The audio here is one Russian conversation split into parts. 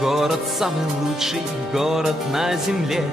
город самый лучший город на земле.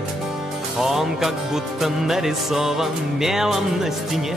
Он как будто нарисован мелом на стене.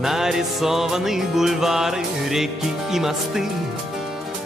Нарисованы бульвары, реки и мосты.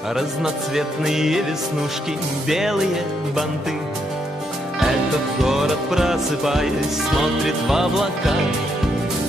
Разноцветные веснушки, белые банты. Этот город, просыпаясь, смотрит в облака.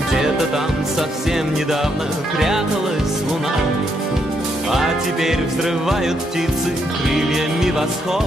Где-то там совсем недавно пряталась луна теперь взрывают птицы крыльями восход.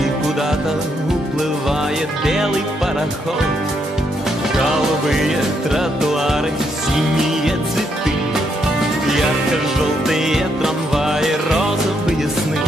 И куда-то уплывает белый пароход. Голубые тротуары, синие цветы Ярко-желтые трамваи, розовые сны.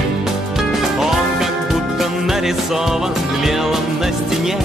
Он как будто нарисован мелом на стене.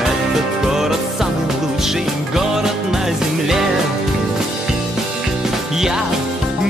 Этот город самый лучший город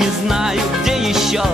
не знаю, где еще.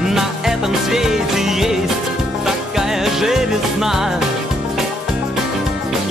На этом свете есть такая же весна.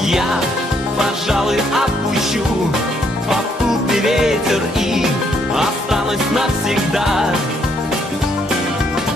Я пожалуй, опущу попутный ветер и останусь навсегда.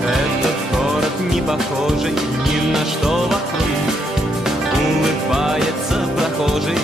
Этот город не похожий ни на что вокруг, улыбается прохожий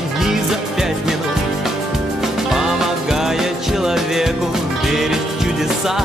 чудеса.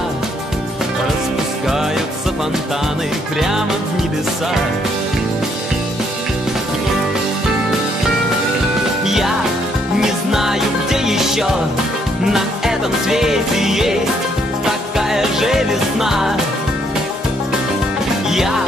Распускаются фонтаны прямо в небеса. Я не знаю, где еще на этом свете есть такая же весна. Я,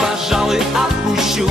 пожалуй, отпущу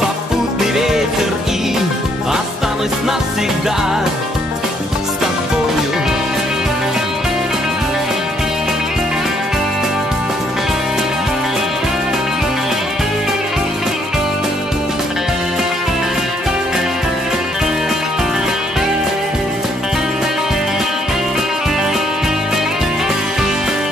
попутный ветер и останусь навсегда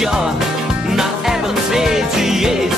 еще на этом свете есть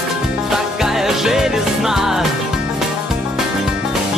такая же весна.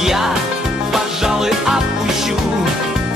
Я, пожалуй, отпущу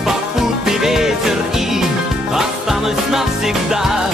попутный ветер и останусь навсегда